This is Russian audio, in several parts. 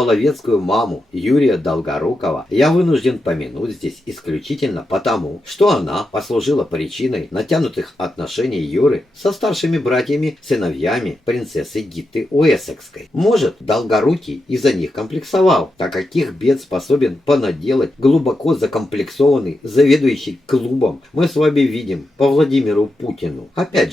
половецкую маму Юрия Долгорукова я вынужден помянуть здесь исключительно потому, что она послужила причиной натянутых отношений Юры со старшими братьями-сыновьями принцессы Гитты Уэссекской. Может, Долгорукий из-за них комплексовал, а каких бед способен понаделать глубоко закомплексованный заведующий клубом, мы с вами видим по Владимиру Путину. Опять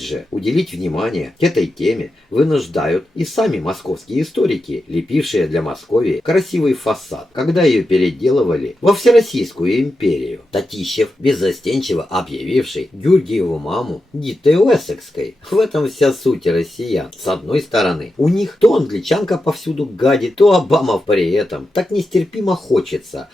же, уделить внимание этой теме вынуждают и сами московские историки, лепившие для Московии красивый фасад, когда ее переделывали во Всероссийскую империю. Татищев, беззастенчиво объявивший Георгиеву маму Гиттой Уэссекской. В этом вся суть россиян. С одной стороны, у них то англичанка повсюду гадит, то Обама при этом так нестерпимо хочется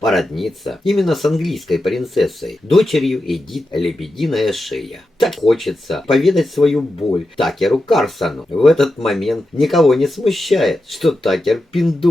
породниться именно с английской принцессой, дочерью Эдит Лебединая шея. Так хочется поведать свою боль Такеру Карсону. В этот момент никого не смущает, что Такер пиндос